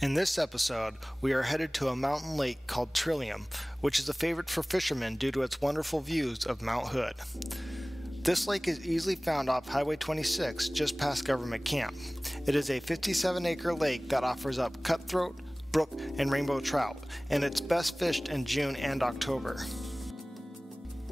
In this episode, we are headed to a mountain lake called Trillium, which is a favorite for fishermen due to its wonderful views of Mount Hood. This lake is easily found off Highway 26 just past Government Camp. It is a 57 acre lake that offers up cutthroat, brook, and rainbow trout, and it's best fished in June and October.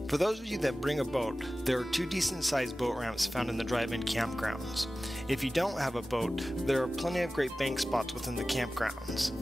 For those of you that bring a boat, there are two decent sized boat ramps found in the drive-in campgrounds. If you don't have a boat, there are plenty of great bank spots within the campgrounds.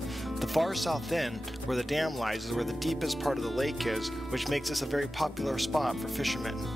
The far south end, where the dam lies, is where the deepest part of the lake is, which makes this a very popular spot for fishermen.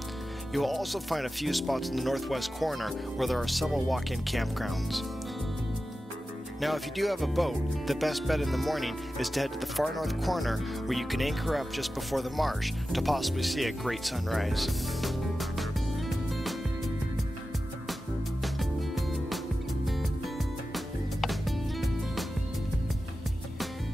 You will also find a few spots in the northwest corner where there are several walk-in campgrounds. Now if you do have a boat, the best bet in the morning is to head to the far north corner where you can anchor up just before the marsh to possibly see a great sunrise.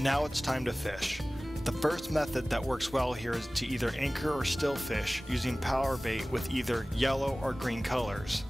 Now it's time to fish. The first method that works well here is to either anchor or still fish using power bait with either yellow or green colors.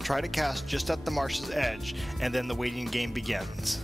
Try to cast just at the marsh's edge and then the waiting game begins.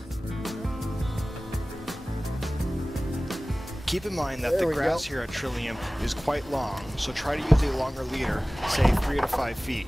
Keep in mind that there the grass go. here at Trillium is quite long, so try to use a longer leader, say 3 to 5 feet.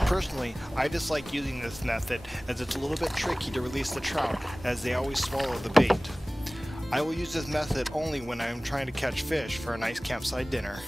Personally, I dislike using this method as it's a little bit tricky to release the trout as they always swallow the bait. I will use this method only when I am trying to catch fish for a nice campsite dinner.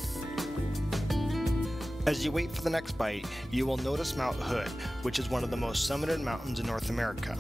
As you wait for the next bite, you will notice Mount Hood, which is one of the most summited mountains in North America.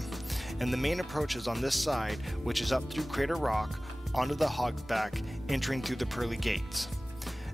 And the main approach is on this side, which is up through Crater Rock, onto the Hogback, entering through the Pearly Gates.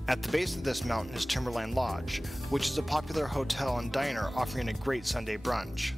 At the base of this mountain is Timberline Lodge, which is a popular hotel and diner offering a great Sunday brunch.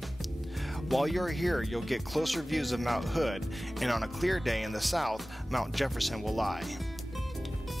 While you're here, you'll get closer views of Mount Hood, and on a clear day in the south, Mount Jefferson will lie.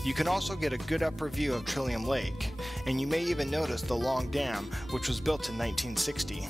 You can also get a good upper view of Trillium Lake, and you may even notice the long dam, which was built in 1960.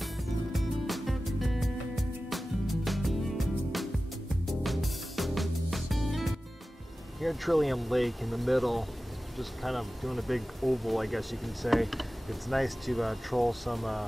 Here at Trillium Lake in the middle, just kind of doing a big oval, I guess you can say. It's nice to uh, troll some uh,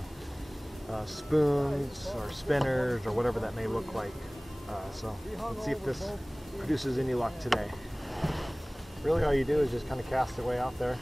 uh, spoons or spinners or whatever that may look like. Uh, so let's see if this produces any luck today. Really all you do is just kind of cast it way out there.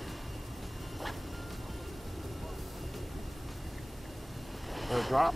Let it drop,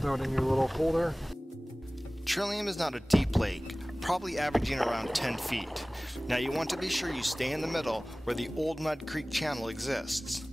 throw it in your little holder. Trillium is not a deep lake, probably averaging around 10 feet. Now you want to be sure you stay in the middle where the Old Mud Creek channel exists.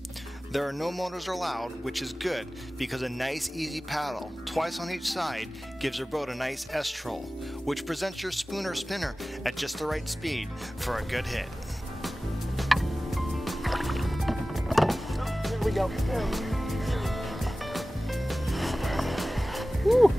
There are no motors allowed, which is good because a nice easy paddle, twice on each side, gives your boat a nice S-troll, which presents your spoon or spinner at just the right speed for a good hit. Here we go. Woo!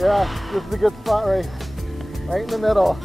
Yeah, this is a good spot right, right in the middle.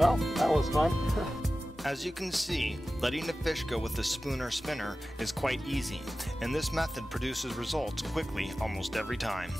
Well, that was fun. As you can see, letting the fish go with the spoon or spinner is quite easy, and this method produces results quickly almost every time.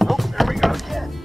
Oh, there we go again.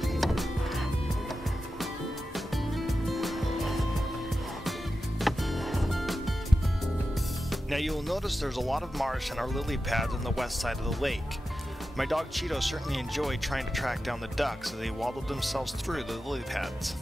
Now you will notice there's a lot of marsh and our lily pads on the west side of the lake, my dog Cheeto certainly enjoyed trying to track down the ducks as they waddled themselves through the lily pads.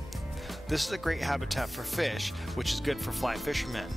This is a great habitat for fish, which is good for fly fishermen,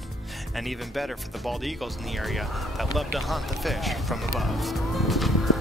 and even better for the bald eagles in the area that love to hunt the fish from above.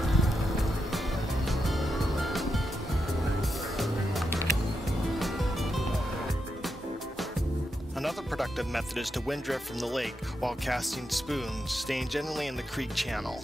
Another productive method is to wind drift from the lake while casting spoons, staying generally in the creek channel.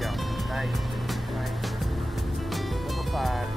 Nice. Nice. Five.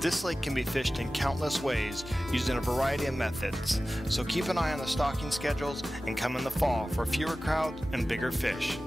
This lake can be fished in countless ways using a variety of methods, so keep an eye on the stocking schedules and come in the fall for fewer crowds and bigger fish.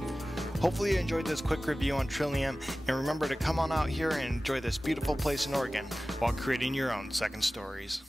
Hopefully you enjoyed this quick review on Trillium and remember to come on out here and enjoy this beautiful place in Oregon while creating your own second stories.